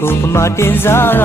ကိုပမာတင်စားက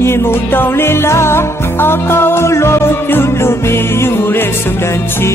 မြင်မို့တောင်းလေးလားအကောင်းလုံးပြုလို့ပြီးယူတဲ့စုတန်ချီ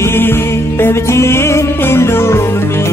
ပဲပကြီးပင်လို့မီ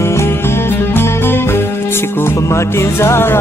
ချစ်ကိုပမာတင်စားက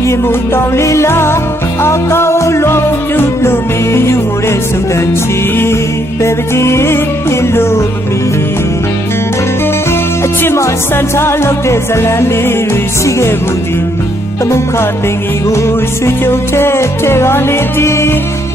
မြင်မို့တောင်းလေးလားအကောင်းလုံးပြုလို့ပြီးယူတဲ့စုတန်ချီပဲပကြီးပင်လို့မီအချစ်မစံထားလောက်တဲ့ဇလန်းလေးတွေရှိခဲ့ဘူး ဒီသမုခတင်ကြီးကိုရွှေကြုံတဲ့ထဲကနေဒီ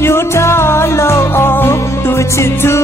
မြို့သားလောက်အောင်သူချစ်သူ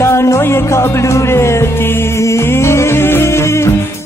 တာနောရခဘလူးတဲ့ဒီ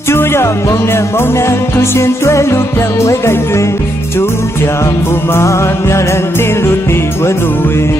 ကျိုးရမောင်နဲ့မောင်နဲ့သူရှင်တွဲလို့ပြန်ဝဲကြိုက်တွေကျိုးကြပုံမှာများတဲ့တင်းလို့ဒီဝဲသူဝင်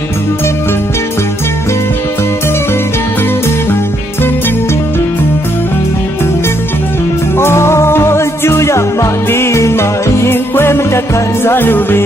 အော်ကျူရမလေး မရင်ကွဲမတခံစားလို့ပဲ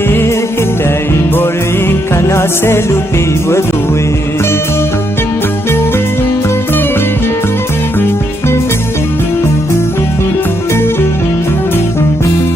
ခိတိုင်ဘော်ရင်ခန္ဓာဆဲလို့ပြီးဝဲသူဝင်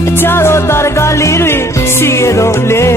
အကြတော့တာရကလေးတွေရှိရတော့လေ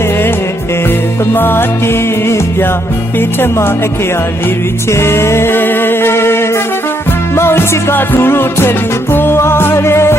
ပမာတင်ပြပေးထက်မှအခရာလေးတွေချဲမောင်ချစ်ကသူတို့ထက်ပြီးပေါ်ရတယ်နိုင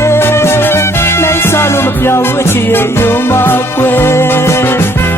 ်စားလို့ မပြောင်းဘူးအချစ်ရဲ့ယုံမကွယ်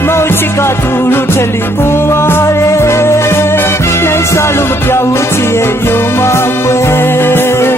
မောင်ချစ်ကသူတို့ထက်ပြီးပေါ်ရတယ်နိုင်စားလို့မပြောင်းဘူးအချစ်ရဲ့ယုံမကွယ်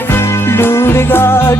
လူတွေက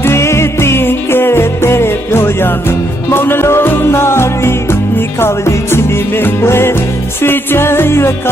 တွေ့တင်ခဲ့တဲ့ပြောရမယ်မောင်နှလုံးသားတွေမိခပလီချစ်နေမယ်ကွယ်ရွှေချမ်းရွက်က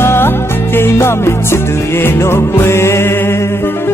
ချိန်မမေ့ချစ်သူရဲ့လို့ကွယ်